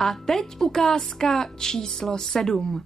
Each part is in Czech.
A teď ukázka číslo sedm.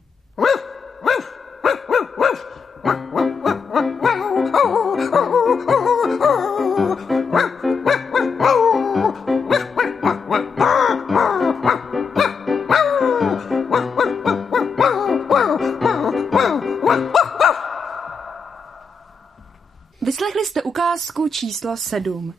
Vyslechli jste ukázku číslo sedm.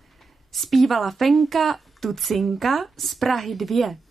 Zpívala Fenka Tucinka z Prahy 2.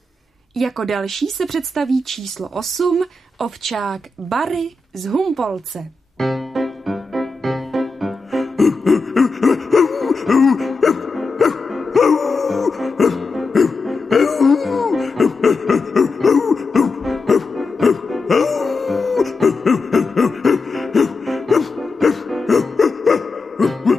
Jako další se představí číslo 8 ovčák Barry z Humpolce.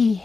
Tati,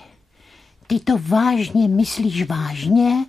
ty to vážně myslíš vážně?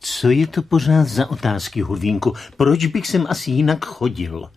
Co je to pořád za otázky, Hurvínku? Proč bych sem asi jinak chodil?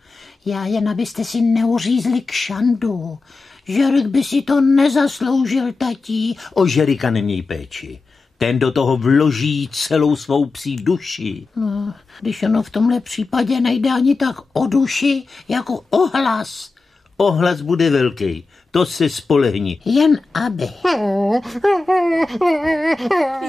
Já jen abyste si neuřízli k šandu. Žerek by si to nezasloužil, tatí. O Žerika neměj péči. Ten do toho vloží celou svou psí duši. No, když ono v tomhle případě nejde ani tak o duši, jako o hlas. Ohlas bude velký, to se spolehni. Jen aby.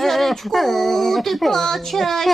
Žerečku, ty pláčeš.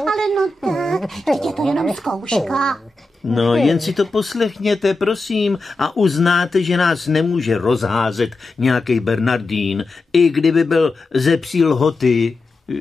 Ale no tak, teď je to jenom zkouška. No, jen si to poslechněte, prosím, a uznáte, že nás nemůže rozházet nějaký Bernardín, i kdyby byl ze psí lhoty,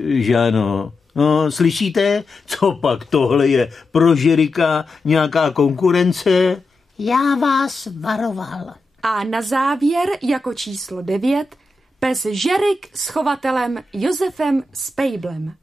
že ano. No, slyšíte? Co pak tohle je pro Žerika nějaká konkurence? Já vás varoval. A na závěr jako číslo 9 pes Žerik s chovatelem Josefem Spejblem.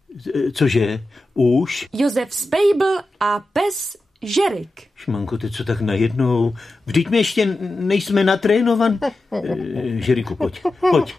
Cože? Už? Josef Spejbl a pes Žerik. Šmanko, ty co tak najednou? Vždyť my ještě nejsme natrénovan. Eh, Žeriku, pojď, pojď.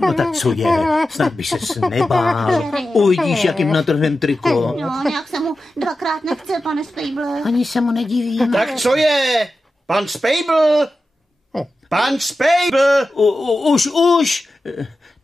No tak co je? Snad by se nebál. Uvidíš, jakým natrhnem triko. No, nějak se mu dvakrát nechce, pane Spejble. Ani se mu nedivím. Tak co je? Pan Spejbl? Pan Spejbl! Už, už!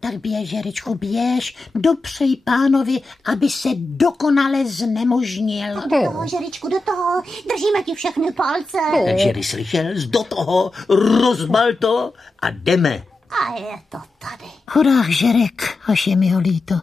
Tak běž, Žeričku, běž, dopřej pánovi, aby se dokonale znemožnil. Do toho, Žeričku, do toho. Držíme ti všechny palce. Takže slyšel, do toho, rozbal to a jdeme. A je to tady. Chudák Žerek, až je mi ho líto.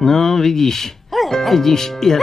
No, vidíš, vidíš, jak,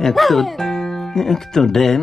jak to, jak to jde.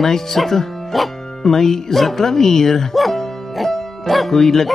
Mají, co to mají za klavír? Takovýhle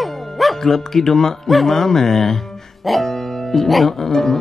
klapky doma nemáme. No,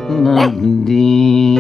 no, dý...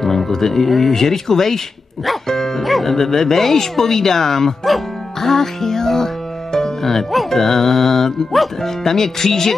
Šmanko, te, Žeričku, vejš? Ve- ve- Vejš, povídám. Ach jo, A ta, ta, tam je křížek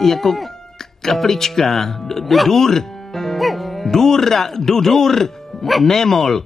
jako kaplička. D- Dur. Dura, du, dur. Nemol.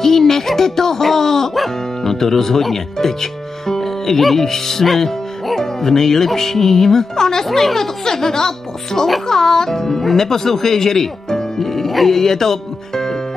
Tatí, nechte toho. No to rozhodně. Teď, když jsme v nejlepším... Pane Spejble, to se nedá poslouchat. Neposlouchej, Jerry. Je, je to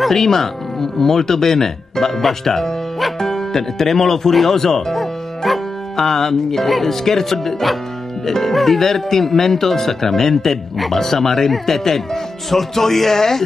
prima, molto bene, ba, bašta. T- Tremolo furioso. A eh, scherzo divertimento sacramente bassamarentete. Co to je?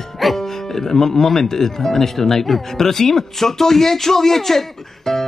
M- moment, eh, než to najdu. Prosím? Co to je, člověče?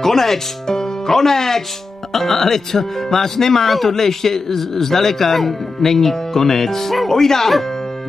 Konec! Konec! A, ale co, vás nemá, tohle ještě zdaleka není konec. Povídám,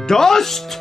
dost!